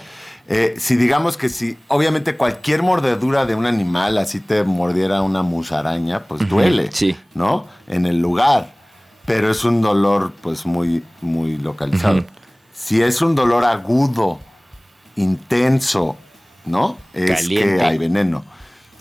eh, si digamos que si, obviamente cualquier mordedura de un animal, así te mordiera una musaraña, pues duele, sí. ¿no? En el lugar, pero es un dolor pues muy, muy localizado. Si es un dolor agudo, intenso, ¿no? Es Caliente. que hay veneno.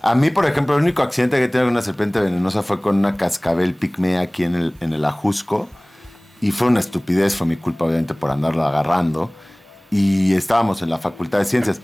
A mí, por ejemplo, el único accidente que he tenido con una serpiente venenosa fue con una cascabel pigmea aquí en el, en el Ajusco. Y fue una estupidez, fue mi culpa, obviamente, por andarlo agarrando. Y estábamos en la Facultad de Ciencias.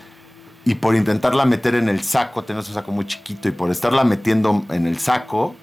Y por intentarla meter en el saco, tenemos un saco muy chiquito, y por estarla metiendo en el saco,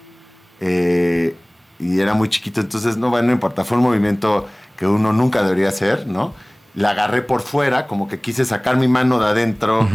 eh, y era muy chiquito, entonces no, bueno, no importa, fue un movimiento que uno nunca debería hacer, ¿no? La agarré por fuera, como que quise sacar mi mano de adentro,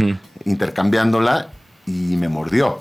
intercambiándola, y me mordió.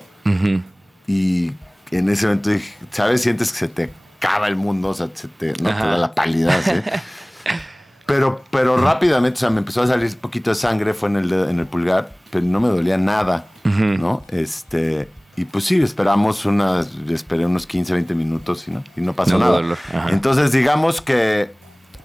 Y en ese momento dije, ¿sabes? Sientes que se te acaba el mundo, o sea, se te, no te da la palidad, ¿sí? Pero, pero rápidamente, o sea, me empezó a salir un poquito de sangre, fue en el, dedo- en el pulgar, pero no me dolía nada, ¿no? Este, y pues sí, esperamos unas, esperé unos 15, 20 minutos y no, y no pasó No nada. dolor. Entonces, digamos que,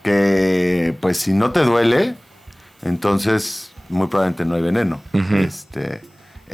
que, pues si no te duele, entonces muy probablemente no hay veneno. Este,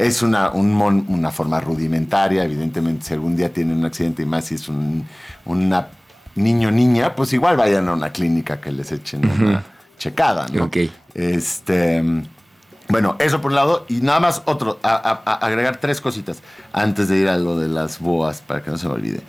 es una, un mon- una forma rudimentaria, evidentemente, si algún día tienen un accidente y más si es un una niño niña, pues igual vayan a una clínica que les echen una checada, ¿no? Ok. Este, bueno, eso por un lado, y nada más otro, a- a- a- agregar tres cositas antes de ir a lo de las boas, para que no se me olvide.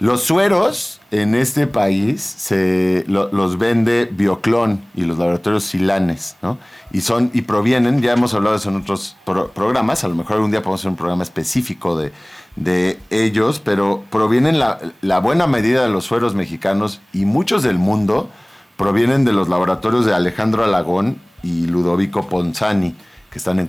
Los sueros en este país se lo- los vende Bioclon y los laboratorios Silanes, ¿no? Y son y provienen, ya hemos hablado de eso en otros pro- programas, a lo mejor algún día podemos hacer un programa específico de, de ellos, pero provienen la, la buena medida de los sueros mexicanos y muchos del mundo provienen de los laboratorios de Alejandro Alagón y Ludovico Ponzani, que están en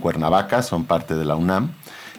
Cuernavaca, son parte de la UNAM.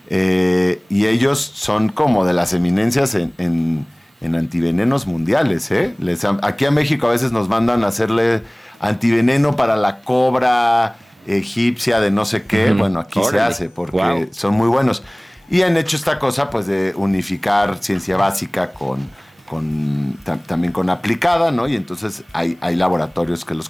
Eh, y ellos son como de las eminencias en, en- en antivenenos mundiales. ¿eh? Les aquí a México a veces nos mandan a hacerle antiveneno para la cobra egipcia de no sé qué. Bueno, aquí se hace porque son muy buenos. Y han hecho esta cosa pues de unificar ciencia básica con, con tam- también con aplicada, ¿no? Y entonces hay, hay laboratorios que los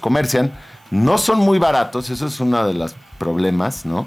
comercian. No son muy baratos, eso es uno de los problemas, ¿no?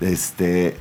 Este,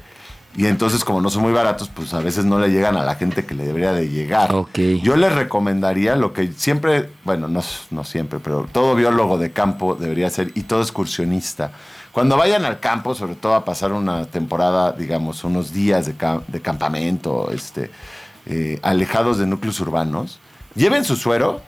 y entonces como no son muy baratos, pues a veces no le llegan a la gente que le debería de llegar. Ok. Yo les recomendaría lo que siempre, bueno, no, no siempre, pero todo biólogo de campo debería ser y todo excursionista. Cuando vayan al campo, sobre todo a pasar una temporada, digamos, unos días de, cam- de campamento, este, eh, alejados de núcleos urbanos, lleven su suero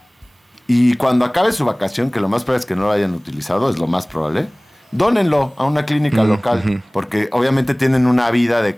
y cuando acabe su vacación, que lo más probable es que no lo hayan utilizado, es lo más probable, dónenlo a una clínica local, porque obviamente tienen una vida de,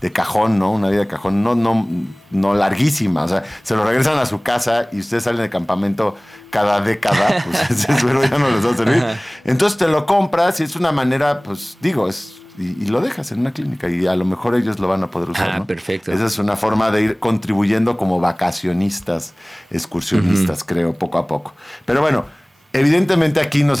de cajón, ¿no? Una vida de cajón no, no, no larguísima. O sea, se lo regresan a su casa y ustedes salen de campamento cada década, pues ese suero ya no les va a servir. Entonces te lo compras y es una manera, pues digo, es... Y, y lo dejas en una clínica y a lo mejor ellos lo van a poder usar. Ah, ¿no? perfecto. Esa es una forma de ir contribuyendo como vacacionistas, excursionistas, creo, poco a poco. Pero bueno, evidentemente aquí nos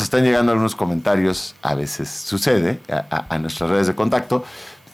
están llegando algunos comentarios, a veces sucede, a, nuestras redes de contacto,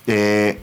eh,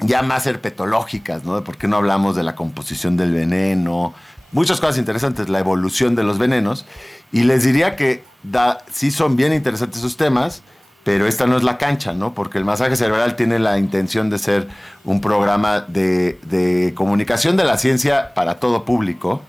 ya más herpetológicas, ¿no? De por qué no hablamos de la composición del veneno, muchas cosas interesantes, la evolución de los venenos, y les diría que da, sí son bien interesantes esos temas, pero esta no es la cancha, ¿no? Porque el masaje cerebral tiene la intención de ser un programa de comunicación de la ciencia para todo público.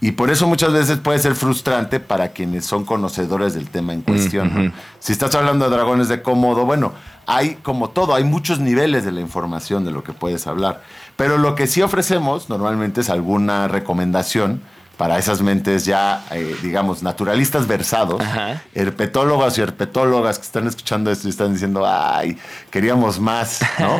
Y por eso muchas veces puede ser frustrante para quienes son conocedores del tema en cuestión. Si estás hablando de dragones de cómodo, bueno, hay como todo, hay muchos niveles de la información de lo que puedes hablar. Pero lo que sí ofrecemos normalmente es alguna recomendación para esas mentes ya, eh, digamos, naturalistas versados, Ajá. herpetólogas y herpetólogas que están escuchando esto y están diciendo, ay, queríamos más, ¿no?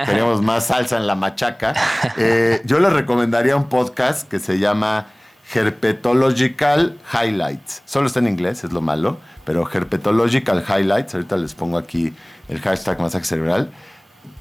queríamos más salsa en la machaca. Eh, yo les recomendaría un podcast que se llama Herpetological Highlights. Solo está en inglés, es lo malo, pero Herpetological Highlights, ahorita les pongo aquí el hashtag masaje cerebral.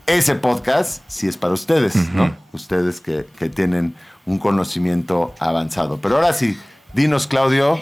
Ese podcast sí es para ustedes, ¿no? Ustedes que, que tienen un conocimiento avanzado. Pero ahora sí, dinos, Claudio,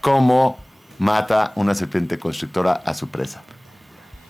cómo mata una serpiente constrictora a su presa.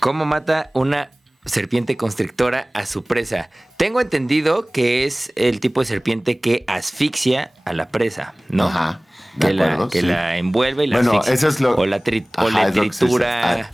¿Cómo mata una serpiente constrictora a su presa? Tengo entendido que es el tipo de serpiente que asfixia a la presa, ¿no? Ajá, de que, la, que sí. la envuelve y la Bueno, asfixia. eso es lo- O, la tri- o le tritura... Ah.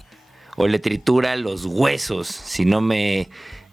O le tritura los huesos, si no me...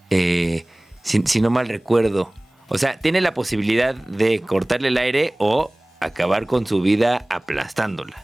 eh, si, si no mal recuerdo. O sea, tiene la posibilidad de cortarle el aire o acabar con su vida aplastándola.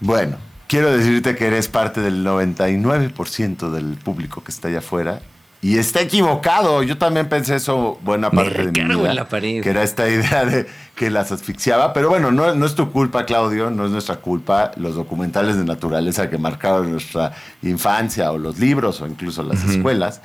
Bueno, quiero decirte que eres parte del 99% del público que está allá afuera. Y está equivocado. Yo también pensé eso buena Me parte de mi vida. la pared. Que era esta idea de que las asfixiaba. Pero bueno, no, no es tu culpa, Claudio. No es nuestra culpa. Los documentales de naturaleza que marcaron nuestra infancia o los libros o incluso las escuelas.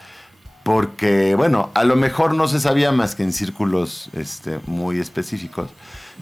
Porque, bueno, a lo mejor no se sabía más que en círculos este, muy específicos.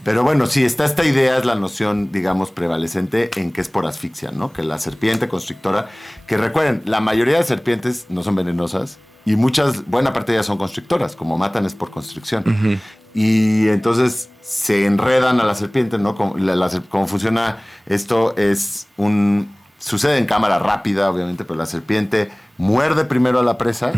Pero bueno, sí, está esta idea, es la noción, digamos, prevalecente en que es por asfixia, ¿no? Que la serpiente constrictora, que recuerden, la mayoría de serpientes no son venenosas y muchas, buena parte de ellas son constrictoras, como matan es por constricción. Y entonces se enredan a la serpiente, ¿no? Como, la- la ser- como funciona esto es un... Sucede en cámara rápida, obviamente, pero la serpiente muerde primero a la presa,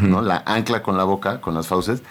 ¿no? La ancla con la boca, con las fauces,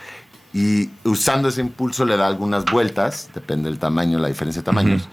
y usando ese impulso le da algunas vueltas, depende del tamaño, la diferencia de tamaños.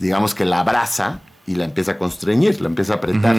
Digamos que la abraza y la empieza a constreñir, la empieza a apretar.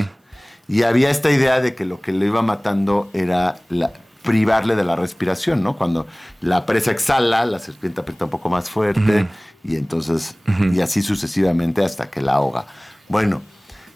Y había esta idea de que lo que le iba matando era la- privarle de la respiración, ¿no? Cuando la presa exhala, la serpiente aprieta un poco más fuerte y entonces, y así sucesivamente hasta que la ahoga. Bueno,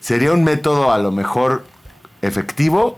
sería un método a lo mejor efectivo,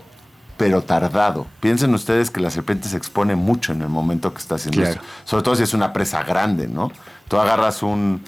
pero tardado. Piensen ustedes que la serpiente se expone mucho en el momento que está haciendo Claro. eso. Sobre todo si es una presa grande, ¿no? Tú agarras un,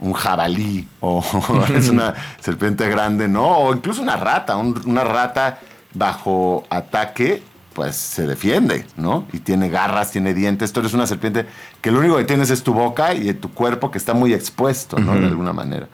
un jabalí o es una serpiente grande, ¿no? O incluso una rata. un- una rata bajo ataque, pues se defiende, ¿no? Y tiene garras, tiene dientes. Tú eres una serpiente que lo único que tienes es tu boca y tu cuerpo que está muy expuesto, ¿no? De alguna manera.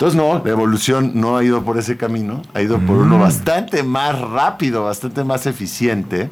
Entonces, no, la evolución no ha ido por ese camino, ha ido por uno bastante más rápido, bastante más eficiente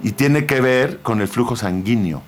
y tiene que ver con el flujo sanguíneo.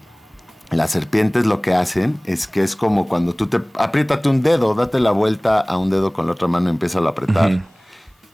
Las serpientes lo que hacen es que es como cuando tú te apriétate un dedo, date la vuelta a un dedo con la otra mano y empieza a apretar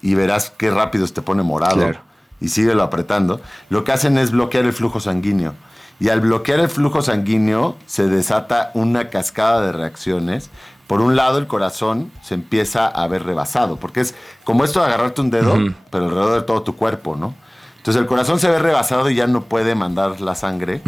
y verás qué rápido se te pone morado Claro. y síguelo apretando. Lo que hacen es bloquear el flujo sanguíneo. Y al bloquear el flujo sanguíneo se desata una cascada de reacciones. Por un lado, el corazón se empieza a ver rebasado, porque es como esto de agarrarte un dedo, pero alrededor de todo tu cuerpo, ¿no? Entonces el corazón se ve rebasado y ya no puede mandar la sangre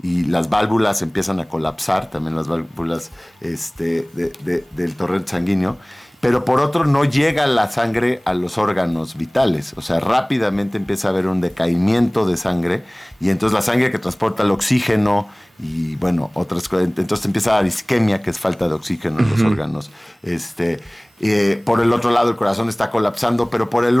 y las válvulas empiezan a colapsar, también las válvulas este, de- de- del torrente sanguíneo. Pero por otro, no llega la sangre a los órganos vitales. O sea, rápidamente empieza a haber un decaimiento de sangre y entonces la sangre que transporta el oxígeno y, bueno, otras cosas. Entonces empieza a dar isquemia, que es falta de oxígeno en los órganos. Este, eh, por el otro lado, el corazón está colapsando, pero por el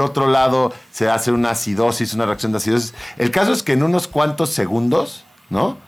otro lado se hace una acidosis, una reacción de acidosis. El caso es que en unos cuantos segundos, ¿no?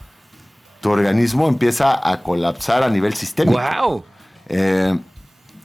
Tu organismo empieza a colapsar a nivel sistémico. ¡Wow! Eh,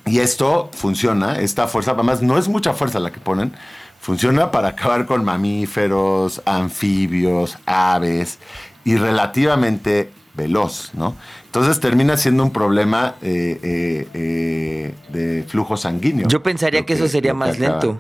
y esto funciona, esta fuerza, además no es mucha fuerza la que ponen, funciona para acabar con mamíferos, anfibios, aves y relativamente veloz, ¿no? Entonces termina siendo un problema eh, eh, eh, de flujo sanguíneo. Yo pensaría que, eso sería más acaba. lento.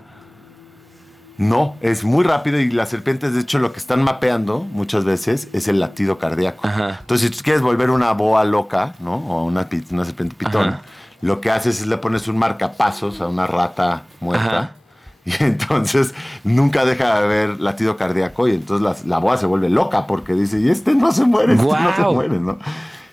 No, es muy rápido y las serpientes, de hecho, lo que están mapeando muchas veces es el latido cardíaco. Ajá. Entonces, si tú quieres volver una boa loca, ¿no? O una, pi- una serpiente pitón, Ajá. Lo que haces es le pones un marcapasos a una rata muerta. Y entonces nunca deja de haber latido cardíaco y entonces la, boa se vuelve loca porque dice, y este no se muere, este no se muere, ¿no?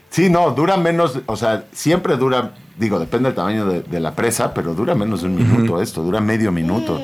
Sí, no, dura menos, o sea, siempre dura, digo, depende del tamaño de, la presa, pero dura menos de un minuto esto, dura medio minuto.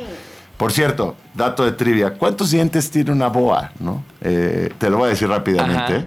Por cierto, dato de trivia, ¿cuántos dientes tiene una boa? ¿no? Eh, te lo voy a decir rápidamente.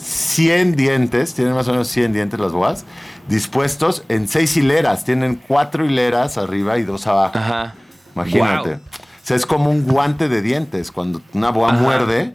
100 dientes, tienen más o menos 100 dientes las boas, dispuestos en seis hileras, tienen cuatro hileras arriba y dos abajo. Ajá. Imagínate. O sea, es como un guante de dientes. Cuando una boa muerde,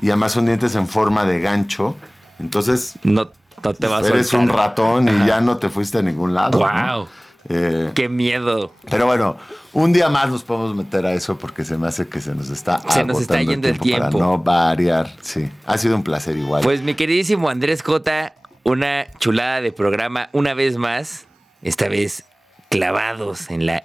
y además son dientes en forma de gancho, entonces. No, te vas Eres un ratón y ya no te fuiste a ningún lado. ¡Wow! Eh, ¡Qué miedo! Pero bueno, un día más nos podemos meter a eso porque se me hace que se nos está Se nos está yendo el tiempo. Para no variar, sí. Ha sido un placer igual. Pues mi queridísimo Andrés Cota, una chulada de programa una vez más. Esta vez clavados en la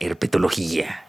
herpetología.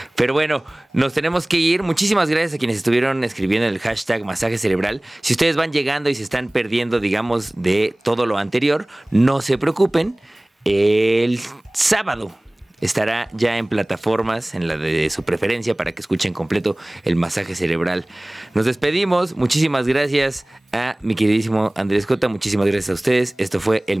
Pero bueno, nos tenemos que ir. Muchísimas gracias a quienes estuvieron escribiendo el hashtag masaje cerebral. Si ustedes van llegando y se están perdiendo, digamos, de todo lo anterior, no se preocupen. El sábado estará ya en plataformas, en la de su preferencia, para que escuchen completo el masaje cerebral. Nos despedimos. Muchísimas gracias a mi queridísimo Andrés Cota. Muchísimas gracias a ustedes. Esto fue el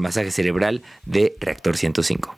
masaje cerebral de Reactor 105.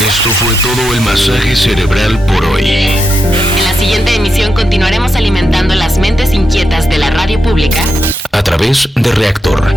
Esto fue todo el masaje cerebral por hoy. En la siguiente emisión continuaremos alimentando las mentes inquietas de la radio pública a través de Reactor